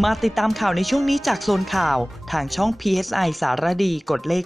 มาติดตามข่าวในช่วงนี้จากโซนข่าว ทางช่อง PSI สารดีกดเลข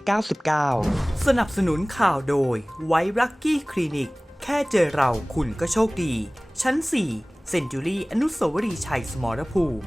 99 สนับสนุนข่าวโดยไวรักกี้คลินิก แค่เจอเราคุณก็โชคดี ชั้น 4 เซนจูรี่อนุสาวรีย์ชัยสมรภูมิ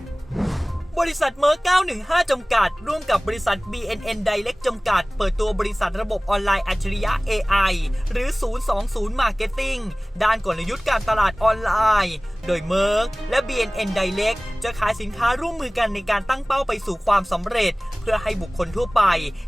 บริษัทเมอร์915 จำกัด ร่วมกับบริษัท BNN Direct จำกัด เปิดตัวบริษัทระบบออนไลน์อัจฉริยะ AI หรือ 020 Marketing ด้านกลยุทธ์การตลาดออนไลน์ โดยเมอร์และ BNN Direct จะขายสินค้าร่วมมือกันในการตั้งเป้าไปสู่ความสำเร็จ เพื่อให้บุคคลทั่วไป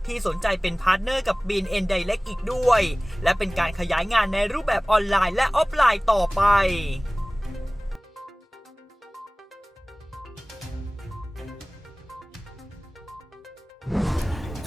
ที่สนใจเป็นพาร์ทเนอร์กับ BNN Direct อีกด้วย และเป็นการขยายงานในรูปแบบออนไลน์และออฟไลน์ต่อไป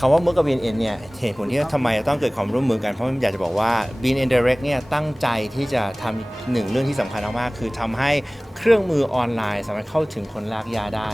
ำว่าเมื่อกับ BNN เนี่ยเหตุผลที่ทำไมต้องเกิดความร่วมมือกัน เพราะอยากจะบอกว่า BNN Direct เนี่ยตั้งใจที่จะทำหนึ่งเรื่องที่สำคัญมากๆคือทำให้เครื่องมือออนไลน์สามารถเข้าถึงคนลากยาได้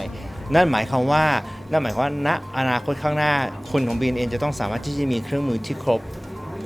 นั่นหมายความว่านั่นหมายความว่าณอนาคตข้างหน้าคนของ BNN จะต้องสามารถที่จะมีเครื่องมือที่ครบ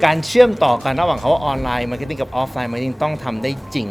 การเชื่อมต่อกันระหว่างเขาว่าออนไลน์มาร์เก็ตติ้งกับออฟไลน์มาร์เก็ตติ้งต้องทำได้จริง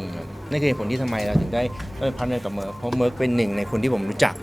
นั่นคือเหตุผลที่ทำไมเราถึงได้ได้พันเนอร์กับเมิร์กเพราะเมิร์กเป็นหนึ่งในคนที่ผมรู้จัก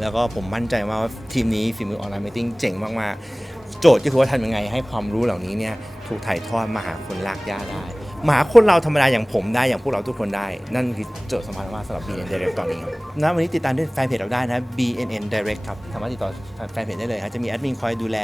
แล้วก็ผมมั่นใจมากว่าทีมนี้ฝีมือออนไลน์มิติ้งเจ๋งมากๆ โจทย์ก็คือว่าทำยังไงให้ความรู้เหล่านี้เนี่ยถูกถ่ายทอดมาหาคนลากย่าได้ มาหาคนเราธรรมดาอย่างผมได้อย่างพวกเราทุกคนได้ นั่นคือโจทย์สำคัญมากสำหรับ BNN Direct ตอนนี้นะวันนี้ติดตามด้วยแฟนเพจเราได้นะ BNN Direct ครับสามารถติดต่อแฟนเพจได้เลยฮะจะมีแอดมินคอยดูแล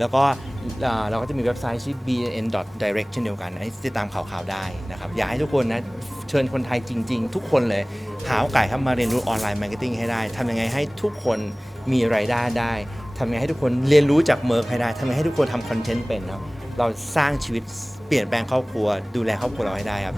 แล้วก็เราก็จะมีเว็บไซต์ชื่อ bnn.direct เช่นเดียวกันให้ติดตามข่าวๆได้นะครับอยากให้ทุกคนนะเชิญคนไทยจริง ๆ ทุกคนเลยหาโอกาสครับมาเรียนรู้ออนไลน์มาร์เก็ตติ้งให้ได้ทำยังไงให้ทุกคนมีรายได้ได้ทำยังไงให้ทุกคนเรียนรู้จากเมิร์กให้ได้ทำยังไงให้ทุกคนทำคอนเทนต์เป็นครับ เราสร้างชีวิตเปลี่ยนแปลงครอบครัว ดูแลครอบครัวเราให้ได้ครับ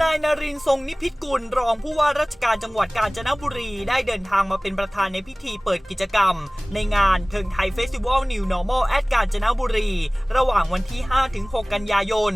นายนรินทร์ทรงนิพิษกุลรองผู้ว่าราชการจังหวัดกาญจนบุรีได้เดินทางมาเป็นประธานในพิธีเปิดกิจกรรม ในงานเทิงไทยเฟสติวัล New Normal แอดกาญจนบุรี ระหว่างวันที่ 5-6 กันยายน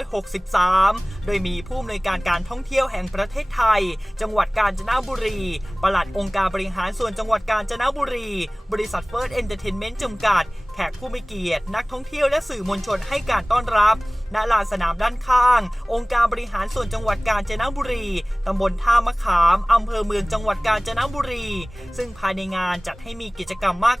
2563 โดยมีผู้อำนวยการการท่องเที่ยวแห่งประเทศไทย จังหวัดกาญจนบุรี ปลัดองค์การบริหารส่วนจังหวัดกาญจนบุรี บริษัทเฟิร์สเอนเตอร์เทนเมนต์จำกัด แขกผู้มีเกียรตินักท่องเที่ยวและสื่อมวลชนให้การต้อนรับณลานสนามด้านข้าง องค์การบริหารส่วนจังหวัดกาญจนบุรี ตำบลท่ามะขาม อำเภอเมืองจังหวัดกาญจนบุรี ซึ่งภายในงานจัดให้มีกิจกรรมมาก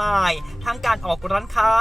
มาย ทั้งการออกร้านค้า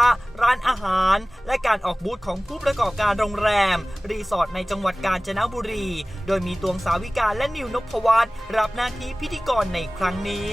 ร้านอาหาร และการออกบูธของผู้ประกอบการโรงแรม รีสอร์ทในจังหวัดกาญจนบุรี โดยมีตวงสาวิกาและนิวนพวัฒน์รับหน้าที่พิธีกรในครั้งนี้